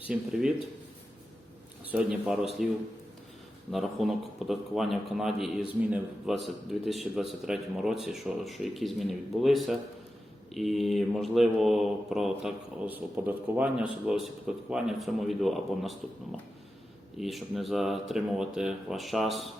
Всім привіт! Сьогодні пару слів на рахунок оподаткування в Канаді і зміни в 20 2023 році, що, що які зміни відбулися, і можливо про так оподаткування, особливості оподаткування в цьому відео або наступному. І щоб не затримувати ваш час,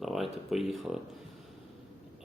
давайте поїхали.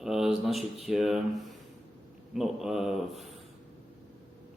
Е, значить, е, ну, е,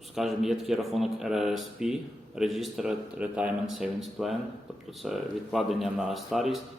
скажімо, є такий рахунок RRSP, Registered Retirement Savings Plan, тобто це відкладення на старість,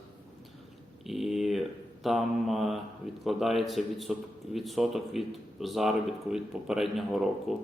і там е, відкладається відсот- відсоток від заробітку від попереднього року.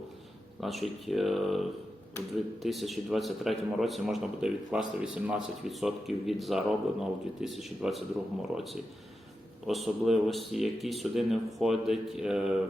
Значить, е, у 2023 році можна буде відкласти 18% від заробленого в 2022 році. Особливості, які сюди не входить е,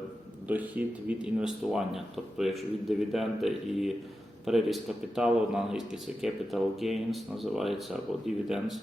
дохід від інвестування, тобто якщо від дивіденди і переріст капіталу, на англійській це capital gains називається або dividends,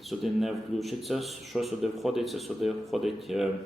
сюди не включиться. Що сюди входить? Це сюди входить е,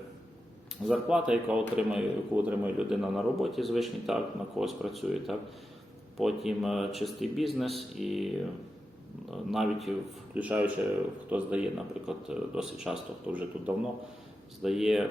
зарплата, яка отримує, яку отримує людина на роботі, звичній, так, на когось працює, так. Потім е, чистий бізнес і е, навіть включаючи, хто здає, наприклад, досить часто, хто вже тут давно здає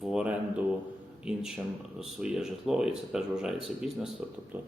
в оренду іншим своє житло, і це теж вважається бізнес. Тобто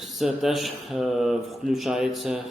це теж е, включається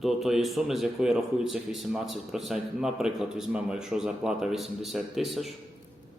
до тої суми, з якої рахують цих 18%. Наприклад, візьмемо, якщо зарплата 80 тисяч,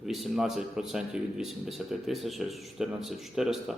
18% від 80 тисяч, 14 400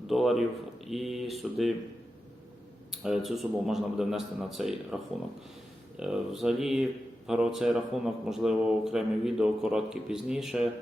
доларів, і сюди е, цю суму можна буде внести на цей рахунок. Е, Взагалі, про цей рахунок, можливо, окреме відео коротке пізніше.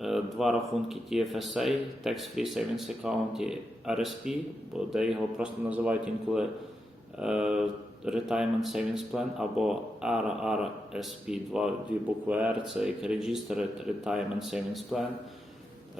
Е, Два рахунки TFSA, Tax Free Savings Account RSP, де його просто називають інколи е, Retirement Savings Plan або RRSP, дві букви R, це як Registered Retirement Savings Plan.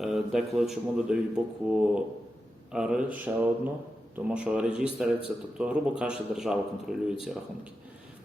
Е, Деколи чому додають букву R ще одну, тому що Registered це, тобто, грубо кажучи, держава контролює ці рахунки.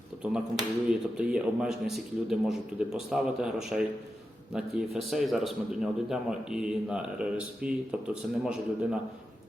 Тобто вона контролює, тобто є обмеження, скільки люди можуть туди поставити грошей на TFSA, зараз ми до нього дійдемо, і на RRSP, тобто це не може людина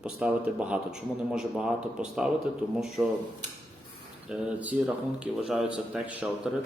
поставити багато. Чому не може багато поставити? Тому що е, ці рахунки вважаються tax sheltered.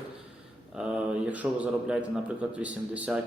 Е, якщо ви заробляєте, наприклад, 80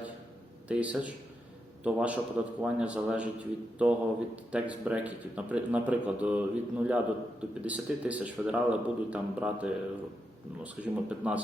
тисяч, то ваше оподаткування залежить від того, від tax брекетів. Наприклад, від 0 до, до 50 тисяч федерали будуть там брати, ну, скажімо, 15%.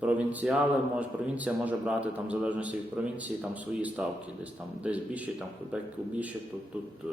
Провінціали мож, провінція може брати там в залежності від провінції там свої ставки, десь там десь більше, там Квебеку більше, тут тут е,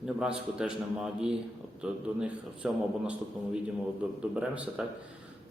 в Нью-Брансику теж нема дій, от до них в цьому або наступному відео доберемося, так?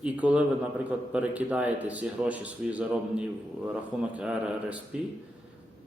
І коли ви, наприклад, перекидаєте ці гроші свої зароблені в рахунок RRSP,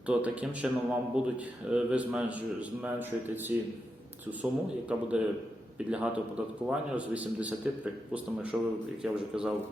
то таким чином вам будуть, е, ви зменшуєте ці, цю суму, яка буде підлягати оподаткуванню з 80, припустимо, якщо ви, як я вже казав,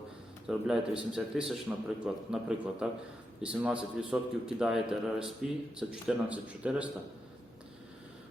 заробляєте 80 тисяч, наприклад, наприклад, так, 18% кидаєте RRSP, це 14 400.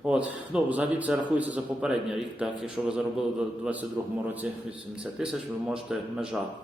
От, ну, взагалі це рахується за попередній рік, так, якщо ви заробили в 2022 році 80 тисяч, ви можете межа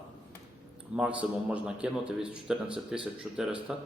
максимум можна кинути від 14 400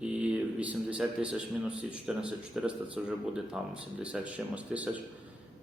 і 80 тисяч мінус ці 14 400 це вже буде там 70 чимось тисяч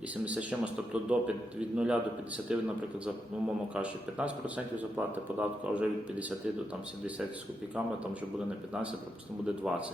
і 70 чимось, тобто до, від 0 до 50, наприклад, за, умовно кажучи, 15% заплати податку, а вже від 50 до там, 70 з копійками, там вже буде не 15, а припустимо буде 20.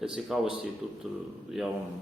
Для цікавості тут е, я вам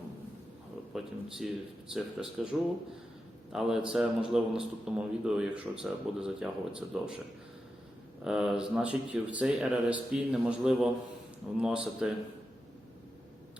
потім ці цифри скажу, але це можливо в наступному відео, якщо це буде затягуватися довше. Е, Значить, в цей RRSP неможливо вносити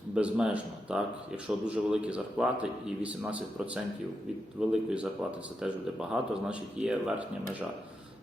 безмежно, так? якщо дуже великі зарплати і 18% від великої зарплати це теж буде багато, значить є верхня межа.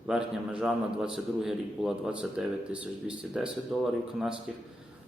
Верхня межа на 22 рік була 29 тисяч 210 доларів канадських,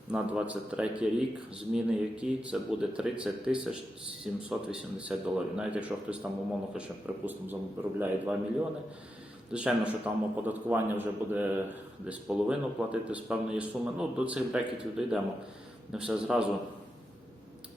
на 23 рік зміни які це буде 30 тисяч 780 доларів. Навіть якщо хтось там умовно каже, припустимо, заробляє 2 мільйони, Звичайно, що там оподаткування вже буде десь половину платити з певної суми. Ну, до цих брекетів дійдемо не все зразу.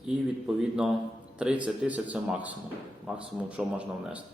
І відповідно 30 тисяч це максимум, максимум, що можна внести.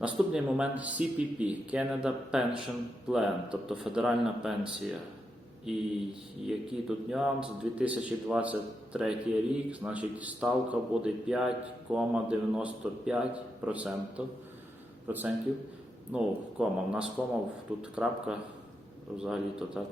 Наступний момент CPP Canada Pension Plan, тобто федеральна пенсія. І який тут нюанс? 2023 рік, значить, ставка буде 5,95%. процентів. Ну, кома, в нас кома, тут крапка, взагалі то так.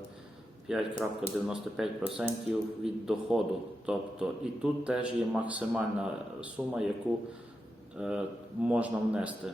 5,95% від доходу. Тобто, і тут теж є максимальна сума, яку е, можна внести.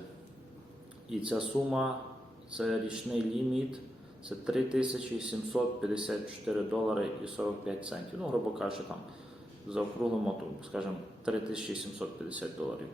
І ця сума це річний ліміт, це 3754 долари і 45 центів. Ну, грубо кажучи, там заокруглимо, скажімо, 3750 доларів.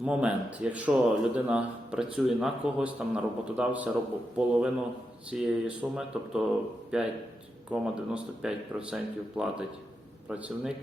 Момент, якщо людина працює на когось, там на роботодавця, робо- половину цієї суми, тобто 5,95% платить працівник,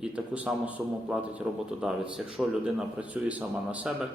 і таку саму суму платить роботодавець. Якщо людина працює сама на себе,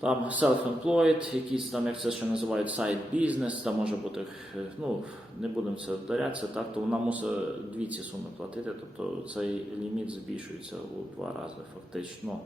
там self-employed, якісь там, як це ще називають, side business, там може бути, е, ну, не будемо це вдарятися, так, то вона мусить дві ці суми платити, тобто цей ліміт збільшується у два рази фактично.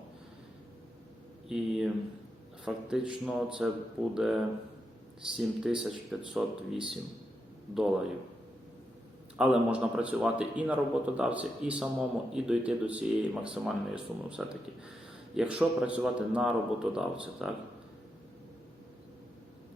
І фактично це буде 7508 доларів. Але можна працювати і на роботодавця, і самому, і дойти до цієї максимальної суми все-таки. Якщо працювати на роботодавця, так,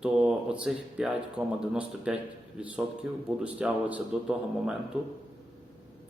то оцих 5,95% будуть стягуватися до того моменту,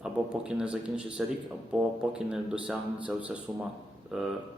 або поки не закінчиться рік, або поки не досягнеться оця сума е, 3 цілих,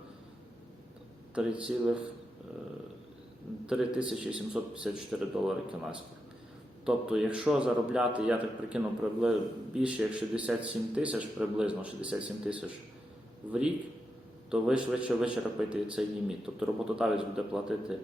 3754 долари канадських. Тобто, якщо заробляти, я так прикинув, прибли- більше як 67 тисяч, приблизно 67 тисяч в рік, то ви швидше вичерпаєте цей ліміт. Тобто роботодавець буде платити,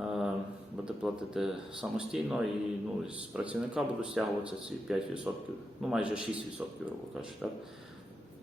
е, буде платити самостійно і ну, з працівника будуть стягуватися ці 5%, ну майже 6%, грубо кажучи.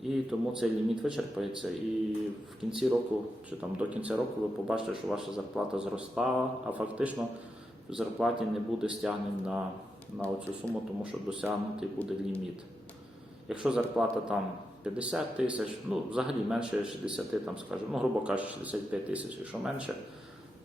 І тому цей ліміт вичерпається. І в кінці року, чи там до кінця року, ви побачите, що ваша зарплата зростала, а фактично в зарплаті не буде стягнень на, на оцю суму, тому що досягнутий буде ліміт. Якщо зарплата там 50 тисяч, ну взагалі менше 60, там скажімо, ну грубо кажучи, 65 тисяч, якщо менше,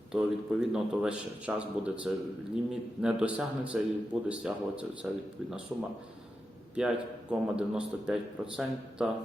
то відповідно то весь час буде це ліміт не досягнеться і буде стягуватися ця відповідна сума 5,95%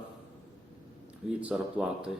від зарплати.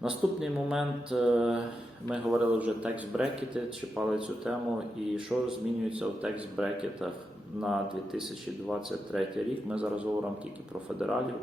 Наступний момент, е, ми говорили вже текст брекети, чіпали цю тему, і що змінюється в текст брекетах на 2023 рік. Ми зараз говоримо тільки про федералів.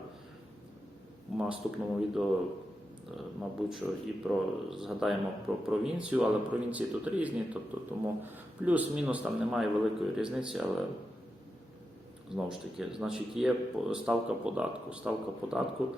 У наступному відео, е, мабуть, що і про згадаємо про провінцію, але провінції тут різні, тобто тому плюс-мінус там немає великої різниці, але знову ж таки, значить, є ставка податку. Ставка податку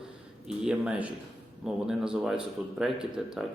і є межі. Ну, вони називаються тут брекети, так.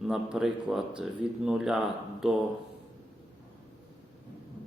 Наприклад, від 0 до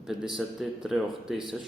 53 тисяч,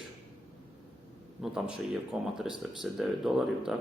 ну там ще є кома 359 доларів, так.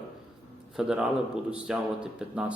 Федерали будуть стягувати 15%.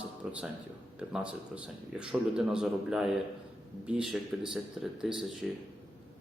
15%. Якщо людина заробляє більше як 53 тисячі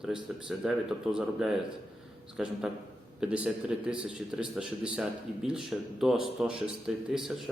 359, тобто заробляє, скажімо так, 53 тисячі 360 і більше до 106 тисяч,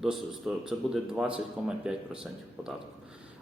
до 100, це буде 20,5% податку.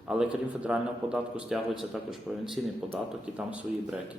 Але крім федерального податку, стягується також провінційний податок і там свої брекети.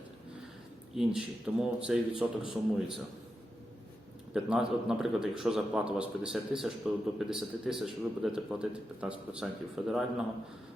Інші. Тому цей відсоток сумується. 15, от, наприклад, якщо зарплата у вас 50 тисяч, то до 50 тисяч ви будете платити 15% федерального.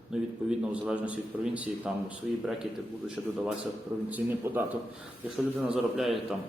Ну, відповідно, в залежності від провінції, там свої брекети будуть ще додаватися провінційний податок. Якщо людина заробляє там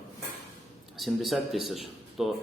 70 тисяч, то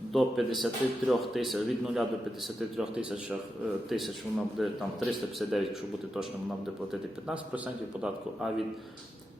до 53 тисяч, від 0 до 53 тисяч, е, тисяч вона буде там 359, якщо бути точним, вона буде платити 15% податку, а від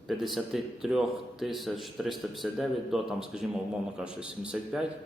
53 359 до, там, скажімо, умовно кажучи, 75,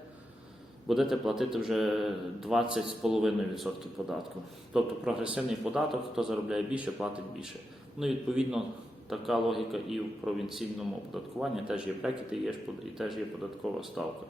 будете платити вже 20,5% податку. Тобто прогресивний податок, хто заробляє більше, платить більше. Ну, відповідно, така логіка і в провінційному оподаткуванні теж є брекети, є і теж є податкова ставка.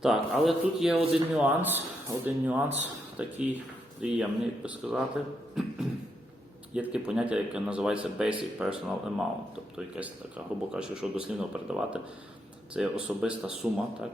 Так, але тут є один нюанс, один нюанс такий приємний, як би сказати. Є таке поняття, яке називається Basic Personal Amount, тобто якась така, грубо кажучи, що дослівно передавати, це особиста сума, так,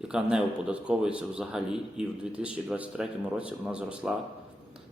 яка не оподатковується взагалі, і в 2023 році вона зросла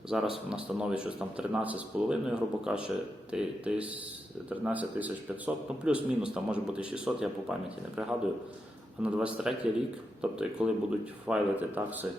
Зараз вона становить щось там 13,5, грубо кажучи, ти- ти- 13 500, ну плюс-мінус, там може бути 600, я по пам'яті не пригадую. А на 23 рік, тобто коли будуть файлити такси,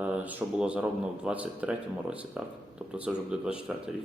е, що було зароблено в 23 році, так, тобто це вже буде 24 рік,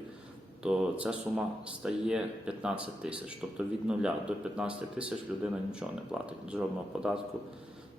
то ця сума стає 15 тисяч. Тобто від 0 до 15 тисяч людина нічого не платить, жодного податку.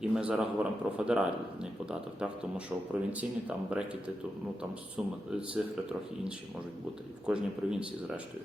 І ми зараз говоримо про федеральний податок, так тому що в провінційні там брекети, ну там суми цифри трохи інші можуть бути. І в кожній провінції, зрештою,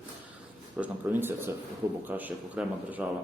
кожна провінція це, грубо кажучи, як окрема держава.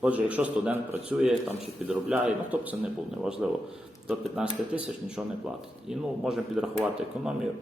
Отже, якщо студент працює там чи підробляє, ну хто б це не був, неважливо, до 15 тисяч нічого не платить. І ну можемо підрахувати економію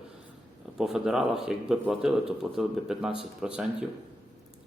по федералах, якби платили, то платили би 15%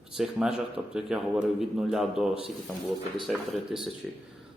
в цих межах, тобто, як я говорив, від 0 до скільки там було 53 тисячі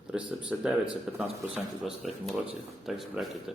359, це 15% у 23 році, текст брекети.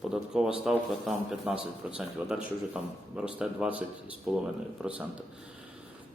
Податкова ставка там 15%, а далі вже там росте 20,5%.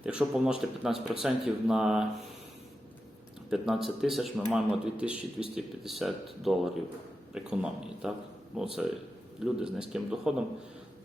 Якщо помножити 15% на 15 тисяч, ми маємо 2250 доларів економії. Так? Ну, це люди з низьким доходом.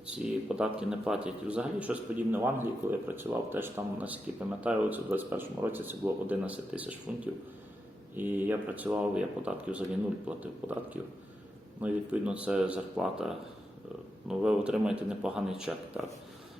Ці податки не платять. І взагалі щось подібне в Англії, коли я працював, теж там, наскільки пам'ятаю, в 2021 році це було 11 тисяч фунтів. І я працював, я податків взагалі нуль платив податків. Ну і відповідно це зарплата. е, Ну, ви отримаєте непоганий чек. Так?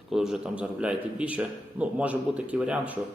Коли вже там заробляєте більше, ну може бути такий варіант, що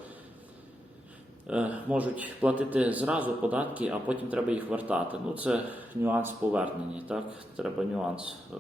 можуть платити зразу податки, а потім треба їх вертати. Ну, це нюанс повернення, так? Треба нюанс. Е,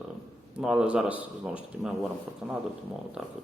Ну, але зараз знову ж таки ми говоримо про Канаду, тому так от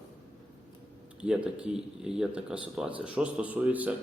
є, такі, є така ситуація. Що стосується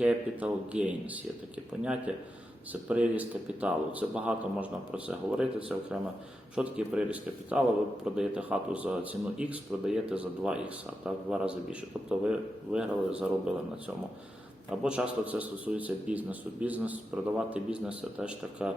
capital gains, є таке поняття. Це приріст капіталу. Це багато можна про це говорити. Це окремо. Що таке приріст капіталу? Ви продаєте хату за ціну X, продаєте за 2X, так, в два рази більше. Тобто ви виграли, заробили на цьому. Або часто це стосується бізнесу. Бізнес, продавати бізнес це теж така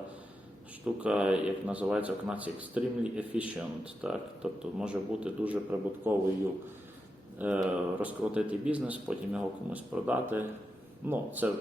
штука, як називається в Канаді, extremely efficient. Так? Тобто може бути дуже прибутковою е, розкрутити бізнес, потім його комусь продати. Ну, це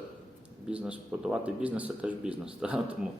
бізнес, продавати бізнес це теж бізнес. Так? Тому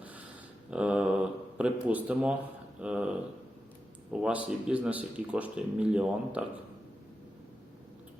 е, припустимо, е, у вас є бізнес, який коштує мільйон, так?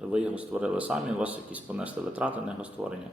Ви його створили самі, у вас якісь понесли витрати на його створення,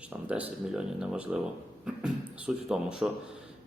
чи там 10 мільйонів, неважливо. Суть в тому, що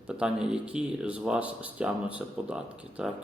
питання, які з вас стягнуться податки, так?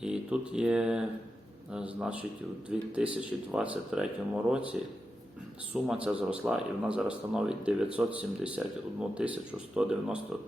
І тут є, е, значить, у 2023 році сума ця зросла і вона зараз становить 971 190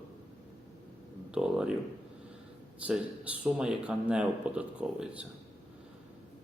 доларів. Це сума, яка не оподатковується.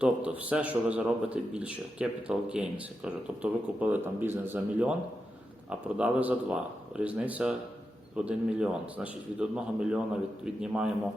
Тобто, все, що ви заробите більше, capital gains, я кажу, тобто ви купили там бізнес за мільйон, а продали за два. Різниця 1 мільйон. Значить, від 1 мільйона від, віднімаємо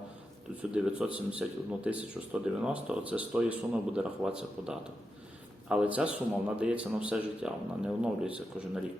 цю 971 тисячу 190, оце з тої суми буде рахуватися податок. Але ця сума вона дається на все життя, вона не оновлюється кожен рік.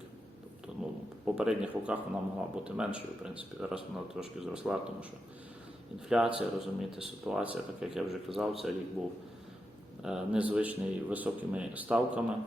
Тобто, ну, в попередніх роках вона могла бути меншою, в принципі, зараз вона трошки зросла, тому що інфляція, розумієте, ситуація, так як я вже казав, цей рік був незвичний високими ставками.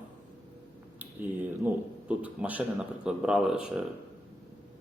І ну, тут машини, наприклад, брали ще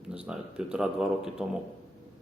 не знаю, півтора-два роки тому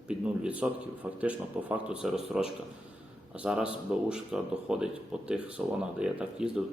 під 0%. Фактично, по факту це розстрочка. А зараз Бушка доходить по тих салонах, де я так їздив.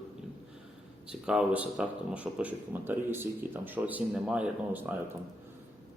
Цікавився так, тому що пишуть коментарі, скільки там що цін немає. Ну, знаю, там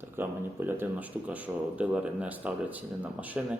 така маніпулятивна штука, що дилери не ставлять ціни на машини.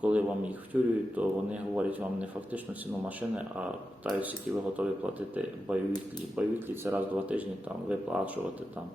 Коли вам їх втюрюють, то вони говорять вам не фактичну ціну машини, а питають, скільки ви готові платити байвіклі. Байвіклі це раз в два тижні там виплачувати там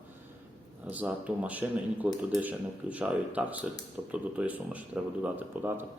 за ту машину. Інколи туди ще не включають такси, тобто до тої суми ще треба додати податок.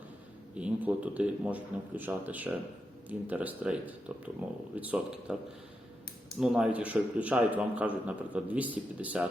І інколи туди можуть не включати ще interest rate, тобто ну, відсотки. Так? Ну, навіть якщо включають, вам кажуть, наприклад, 250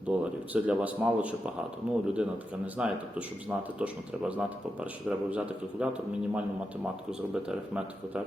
доларів. Це для вас мало чи багато. Ну, людина така не знає, тобто, щоб знати точно, треба знати, по-перше, треба взяти калькулятор, мінімальну математику, зробити арифметику, так?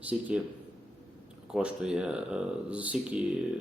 Скільки коштує, е, за скільки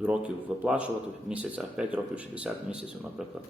років виплачувати в місяцях, 5 років, 60 місяців, наприклад.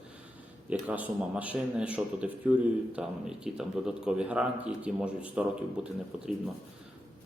Яка сума машини, що туди втюрюють, там, які там додаткові гарантії, які можуть 100 років бути не потрібно.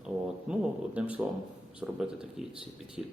От. Ну, одним словом, зробити такий цей підхід.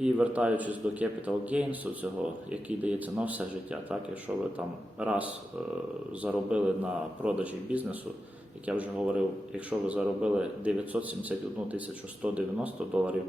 І вертаючись до capital gains, цього, який дається на все життя, так, якщо ви там раз е, заробили на продажі бізнесу, як я вже говорив, якщо ви заробили 971 тисячу 190 доларів,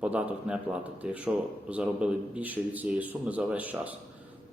податок не платите. Якщо заробили більше від цієї суми за весь час,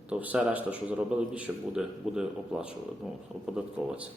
то все решта, що заробили більше, буде, буде оплачувати, ну, оподатковуватися.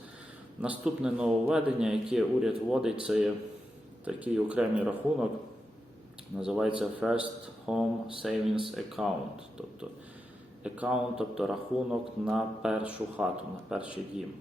Наступне нововведення, яке уряд вводить, це такий окремий рахунок, називається First Home Savings Account. Тобто аккаунт, тобто рахунок на першу хату, на перший дім.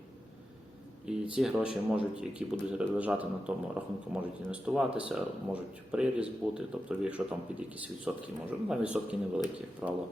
І ці гроші можуть, які будуть лежати на тому рахунку, можуть інвестуватися, можуть приріст бути. Тобто, якщо там під якісь відсотки, може, ну, відсотки невеликі, як правило,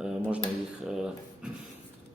е, можна їх е,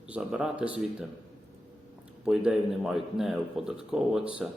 забирати звідти. По ідеї, вони мають не оподатковуватися,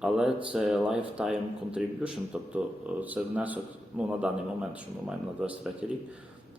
але це lifetime contribution, тобто е, це внесок ну, на даний момент, що ми маємо на 23 рік,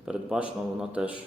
передбачено воно теж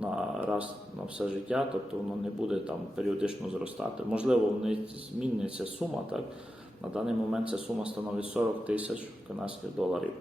на раз на все життя, тобто воно не буде там періодично зростати. Можливо, не зміниться сума, так? На даний момент ця сума становить 40 тисяч канадських доларів.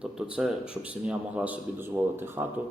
Тобто, це, щоб сім'я могла собі дозволити хату.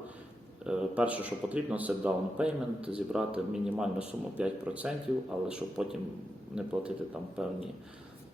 Е, Перше, що потрібно, це down payment, зібрати мінімальну суму 5%, але щоб потім не платити там певні,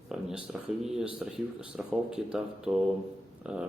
певні страхові страхів, страховки, так, то е,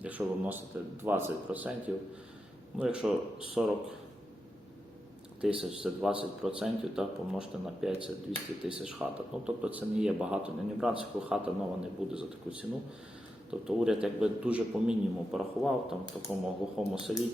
якщо ви вносите 20%, ну якщо 40 тисяч це 20%, так, помножте на 5 це 200 тисяч хата. Ну, тобто це не є багато. На Нібранську хата нова не буде за таку ціну. Тобто уряд якби дуже по мінімуму порахував там в такому глухому селі.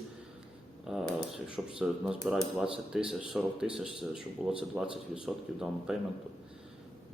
Якщо б це назбирати 20 тисяч, 40 тисяч, це щоб було це 20% даунпейменту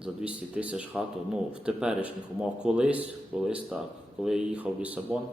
за 200 тисяч хату. Ну, в теперішніх умовах колись, колись так. Коли я їхав в Лісабон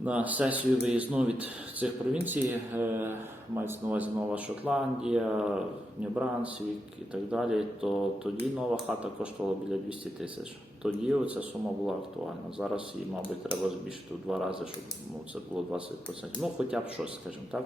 на сесію виїзну від цих провінцій, е, мається на увазі Нова Шотландія, Нью-Брансвік і так далі, то тоді нова хата коштувала біля 200 тисяч. Тоді ця сума була актуальна. Зараз її, мабуть, треба збільшити в два рази, щоб ну, це було 20%. Ну, хоча б щось, скажімо так.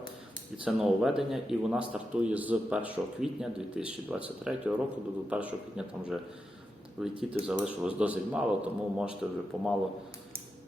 І це нововведення, і вона стартує з 1 квітня 2023 року. До 1 квітня там вже летіти залишилось досить мало, тому можете вже помало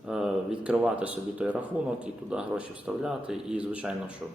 е, відкривати собі той рахунок і туди гроші вставляти. І, звичайно, що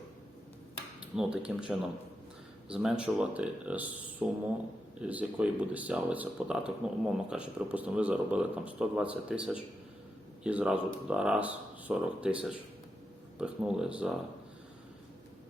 ну, таким чином зменшувати е, суму, з якої буде стягуватися податок. Ну, умовно кажучи, припустимо, ви заробили там 120 тисяч і зразу туди раз 40 тисяч впихнули за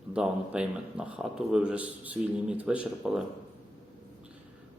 down payment на хату. Ви вже свій ліміт вичерпали.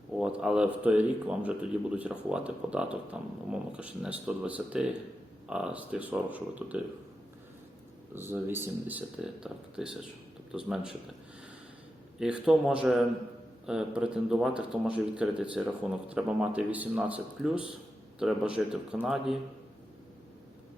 От, але в той рік вам вже тоді будуть рахувати податок, там, умовно кажучи, не 120, а з тих 40, що ви туди з 80 так, тисяч, тобто зменшити. І хто може претендувати, хто може відкрити цей рахунок? Треба мати 18, треба жити в Канаді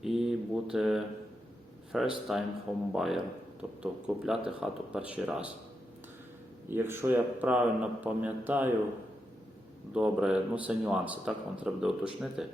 і бути first time home buyer, тобто купляти хату перший раз. Якщо я правильно пам'ятаю, добре, ну це нюанси, так вам треба буде уточнити.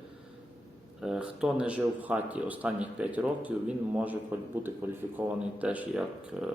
Е, Хто не жив в хаті останніх 5 років, він може бути кваліфікований теж як е,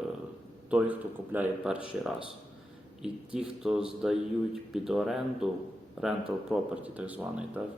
той, хто купляє перший раз. І ті, хто здають під оренду, rental property так званий, так,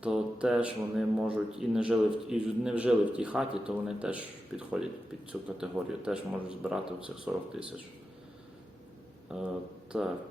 то теж вони можуть і не жили в і не жили в тій хаті, то вони теж підходять під цю категорію, теж можуть збирати цих 40 тисяч. Е, Так,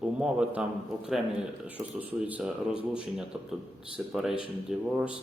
умови там окремі, що стосується розлучення, тобто separation divorce,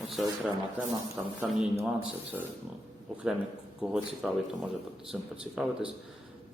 ну, це окрема тема, там, там є нюанси, це ну, окремі, кого цікавить, то може цим поцікавитись.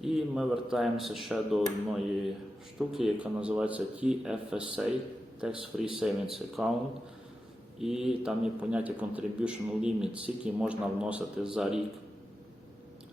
І ми вертаємося ще до одної штуки, яка називається TFSA, Tax Free Savings Account. І там є поняття Contribution Limit, скільки можна вносити за рік.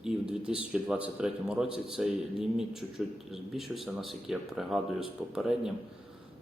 І в 2023 році цей ліміт чуть-чуть збільшився, наскільки я пригадую з попереднім.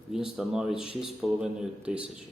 Він становить 6,5 тисячі.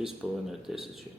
6,5 тисячі.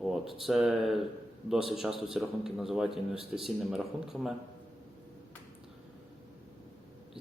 От. Це досить часто ці рахунки називають інвестиційними рахунками.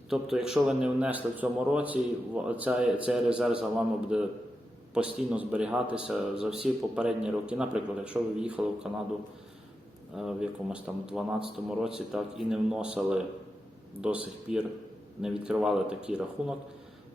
Тобто, якщо ви не внесли в цьому році, ця, цей резерв за вами буде постійно зберігатися за всі попередні роки. Наприклад, якщо ви в'їхали в Канаду е, в якомусь там 12-му році, так і не вносили до сих пір, не відкривали такий рахунок,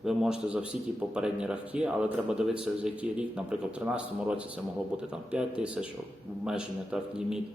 ви можете за всі ті попередні рахки, але треба дивитися, за який рік, наприклад, в 2013 році це могло бути там 5 тисяч, обмеження, так, ліміт,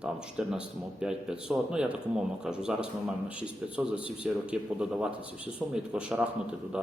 там в 14-му 5500. Ну я так умовно кажу, зараз ми маємо 6500 за ці всі роки пододавати ці всі суми і тако шарахнути туди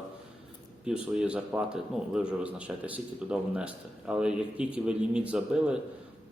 пів своєї зарплати, ну ви вже визначаєте, скільки туди внести. Але як тільки ви ліміт забили,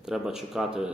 треба чекати,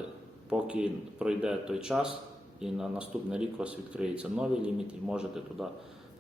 поки пройде той час, і на наступний рік у вас відкриється новий ліміт, і можете туди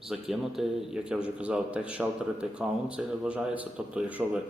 закинути. Як я вже казав, Tech Sheltered Account це вважається. Тобто, якщо ви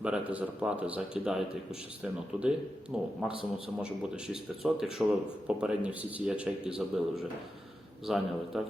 берете зарплати, закидаєте якусь частину туди, ну максимум це може бути 6500, якщо ви попередні всі ці ячейки забили вже зайняли, так?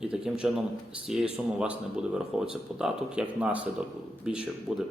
І таким чином з цієї суми у вас не буде вираховуватися податок. Як наслідок більше буде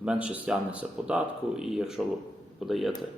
менше стягнеться податку, і якщо ви подаєте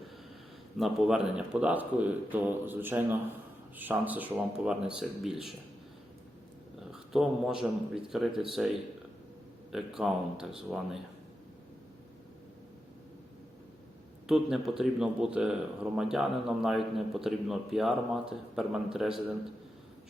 на повернення податку, то звичайно шанси, що вам повернеться більше. Хто може відкрити цей аккаунт, так званий? Тут не потрібно бути громадянином, навіть не потрібно піар мати, permanent resident,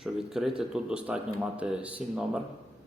щоб відкрити. Тут достатньо мати сім номер.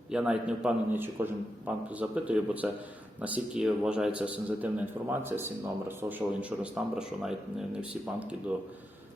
Я навіть не впевнений, чи кожен банк запитує, бо це наскільки вважається сенситивна інформація, сім номер, social insurance number, що навіть не, не всі банки до,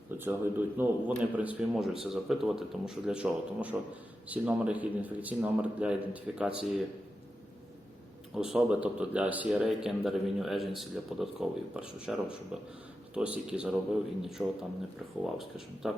до цього йдуть. Ну, вони, в принципі, можуть це запитувати, тому що для чого? Тому що сім номер як ідентифікаційний номер для ідентифікації особи, тобто для CRA, Canada Revenue Agency, для податкової в першу чергу, щоб хтось, який заробив і нічого там не приховав, скажімо так.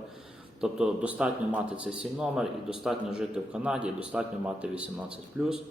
Тобто достатньо мати цей сім номер і достатньо жити в Канаді, достатньо мати 18+.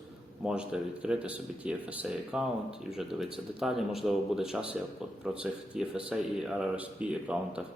Можете відкрити собі TFSA аккаунт і вже дивитися деталі. Можливо, буде час, я про цих TFSA і RRSP аккаунтах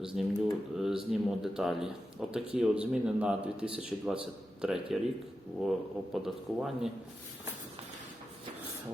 знімлю, е, зніму деталі. Отакі от зміни на 2023 рік в оподаткуванні.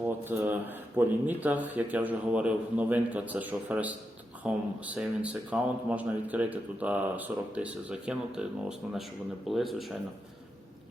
От, е, по лімітах, як я вже говорив, новинка це що First Home Savings Account можна відкрити, туди 40 тисяч закинути. Ну, основне, щоб вони були, звичайно.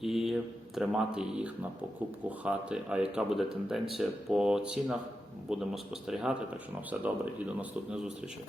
І тримати їх на покупку хати. А яка буде тенденція по цінах, будемо спостерігати. Так що на все добре і до наступних зустрічей.